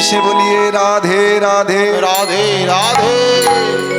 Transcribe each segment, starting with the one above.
সে বলিয়ে রাধে রাধে। রাধে রাধে।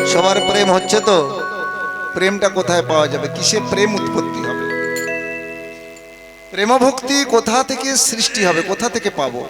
সবার প্রেম হচ্ছে তো? প্রেমটা কোথায় পাওয়া যাবে? কিসে প্রেম উৎপত্তি হবে? প্রেম ভক্তি কোথা থেকে সৃষ্টি হবে? কোথা থেকে পাবো?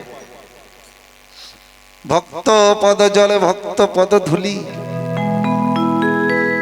ভক্ত পদ জলে ভক্ত পদ ধুলি।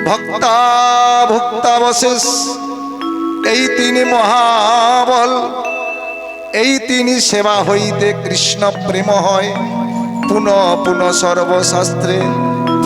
ভক্তা ভক্তাবশেষ এই তিনি মহাবল। এই তিনি সেবা হইতে কৃষ্ণ প্রেম হয়। পুনঃ পুনঃ সর্বশাস্ত্রে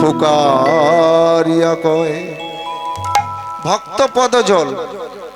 ফুকারিয়া কয়। ভক্ত পদ জল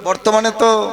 বর্তমানে তো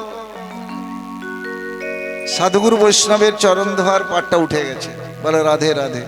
সাধুগুরু বৈষ্ণবের চরণ ধোয়ার পাটটা উঠে গেছে। বলে রাধে রাধে।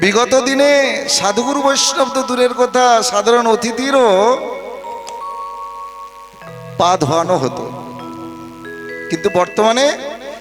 বিগত দিনে সাধুগুরু বৈষ্ণব তো দূরের কথা, সাধারণ অতিথিরও পা ধোয়ানো হতো। কিন্তু বর্তমানে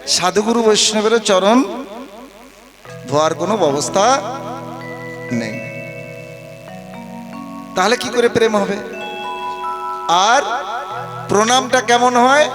সাধুগুরু বৈষ্ণবের চরণ ধোয়ার কোনো ব্যবস্থা নেই। তাহলে কি করে প্রেম হবে? আর প্রণামটা কেমন হয়?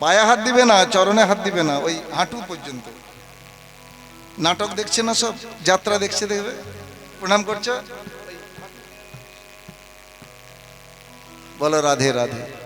পায়ে হাত দিবে না, চরণে হাত দিবে না, ওই হাঁটু পর্যন্ত। নাটক দেখছে না সব? যাত্রা দেখছে দেখবে? প্রণাম করছ? বলো রাধে রাধে।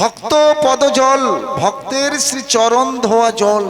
ভক্ত পদজল, ভক্তের শ্রী চরণ ধোয়া জল।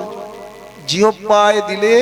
জিহ্বায় দিলে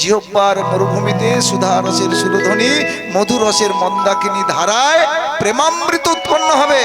জিহ্বার মরুভূমিতে সুধারসের সুরধ্বনি মধুরসের মন্দাকিনী ধারায় প্রেমামৃত উৎপন্ন হবে।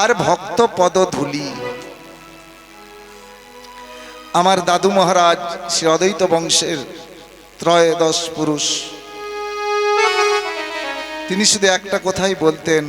আর ভক্ত পদ ধুলি আমার দাদু মহারাজ শ্রী অদ্বৈত বংশের ত্রয়োদশ পুরুষ। তিনি শুধু একটা কথাই বলতেন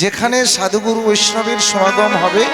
যেখানে সাধুগুরু বৈষ্ণবের সমাগম হবে,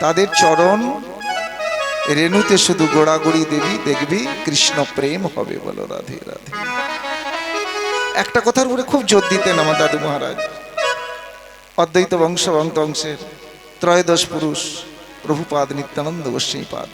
তাদের চরণ রেণুতে শুধু গোড়াগড়ি দেবী, দেখবি কৃষ্ণ প্রেম হবে বলো রাধে রাধে। একটা কথার উপরে খুব জোর দিতেন আমার দাদু মহারাজ। অদ্বৈত বংশ বংশের ত্রয়োদশ পুরুষ প্রভুপাদ নিত্যানন্দ গোস্বাইপাদ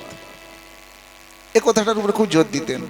এ কথাটার উপরে খুব জোর দিতেন।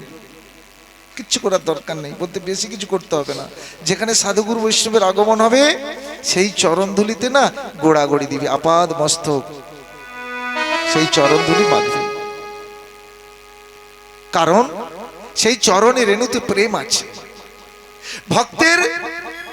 কিচ্ছু করার দরকার নেই বলতে বেশি কিছু করতে হবে না। যেখানে সাধুগুরু বৈষ্ণবের আগমন হবে, সেই চরণ ধুলিতে না গোড়াগড়ি দিবি, আপাদ মস্তক। সেই চরণ ধুলি বাঁধবে। কারণ সেই চরণে রেণুতে প্রেম আছে। ভক্তের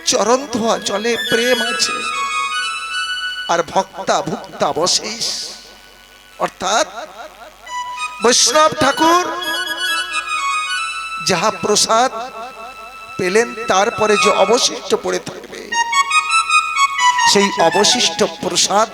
চরণ ধোয়া চলে প্রেম আছে। আর ভক্তা ভুক্তা বশেষ। অর্থাৎ বৈষ্ণব ঠাকুর যাহা প্রসাদ পেলেন তারপরে যে অবশিষ্ট পড়ে থাকবে, সেই অবশিষ্ট প্রসাদ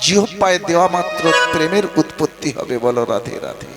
জিহ্বায় দেওয়া মাত্র প্রেমের উৎপত্তি হবে। বলো, রাধে রাধে।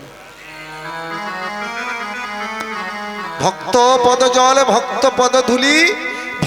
ভক্ত পদ জল, ভক্ত পদ ধুলি,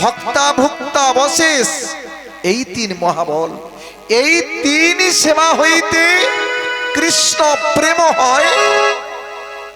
ভক্তা ভুক্তা অবশেষ। এই তিন মহাবল, এই তিন সেবা হইতে কৃষ্ণ প্রেম হয়।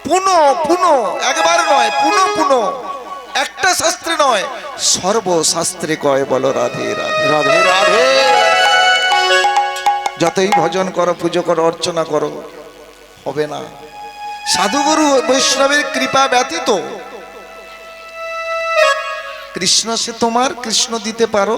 পুনঃ পুনঃ একবার নয় পুনঃ পুনঃ। একটা শাস্ত্রে নয় সর্বশাস্ত্রে কয় বলো রাধে রাধে। রাধে রাধে। যতই ভজন করো পুজো করো অর্চনা করো হবে না। সাধুগুরু বৈষ্ণবের কৃপা ব্যতীত কৃষ্ণ সে তোমার কৃষ্ণ দিতে পারো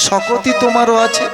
শকতি তোমারও আছে।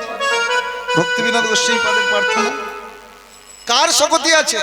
ভক্তিবিনোদ গোস্বামী পাদের প্রার্থনা। কার শকতি আছে?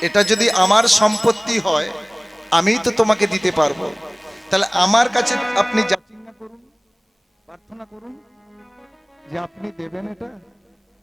এটা যদি আমার সম্পত্তি হয়, আমিই তো তোমাকে দিতে পারব। তাহলে আমার কাছে আপনি প্রার্থনা করুন যে আপনি দেবেন এটা।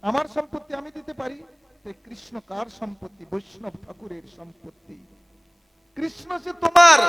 আমার সম্পত্তি আমি দিতে পারি কৃষ্ণ কার সম্পত্তি? বৈষ্ণব ঠাকুরের সম্পত্তি। কৃষ্ণ সে তোমার।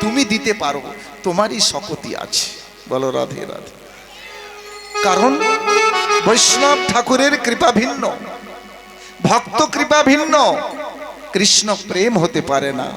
তুমি দিতে পারো, তোমারই শকতি আছে। বলো রাধে রাধে। কারণ বৈষ্ণব ঠাকুরের কৃপা ভিন্ন। ভক্ত কৃপা ভিন্ন। কৃষ্ণ প্রেম হতে পারে না।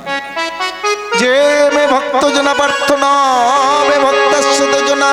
যে মে ভক্ত জনা প্রার্থনা, মে ভক্তস্য জনা।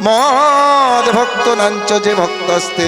মদ ভক্ত নাঞ্চ যে ভক্তস্তে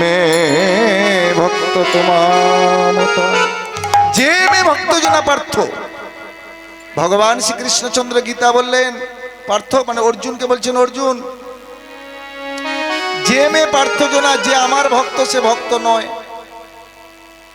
মে ভক্ত তোমার যে মে ভক্ত জনা পার্থ। ভগবান শ্রীকৃষ্ণচন্দ্র গীতা বললেন, পার্থ মানে অর্জুনকে বলছেন, অর্জুন যে মে পার্থ জনা যে আমার ভক্ত, সে ভক্ত নয়।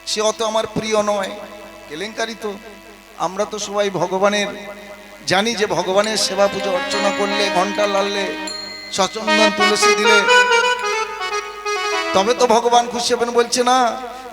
সে অত আমার প্রিয় নয়। কেলেঙ্কারি তো? আমরা তো সবাই ভগবানের, জানি যে ভগবানের সেবা পুজো, অর্চনা করলে ঘণ্টা লাললে, সচন্দন তুলসী দিলে। তবে তো ভগবান খুশি হবেন, বলছে না,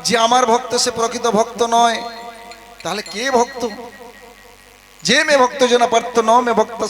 যে আমার ভক্ত, সে প্রকৃত ভক্ত নয়। তাহলে কে ভক্ত? যে মে ভক্ত যেন পার্থ, ন মে ভক্ত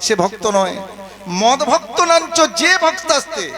সে ভক্ত নয়। মদ ভক্ত নাঞ্চ, যে ভক্ত আসতে,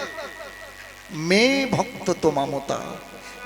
মেয়ে ভক্ত তো মামতা।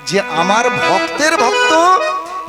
যে আমার ভক্তের ভক্ত,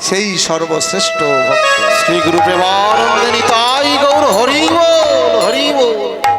সেই সর্বশ্রেষ্ঠ ভক্ত। শ্রী গুরু প্রেমানন্দে গৌর হরি বল।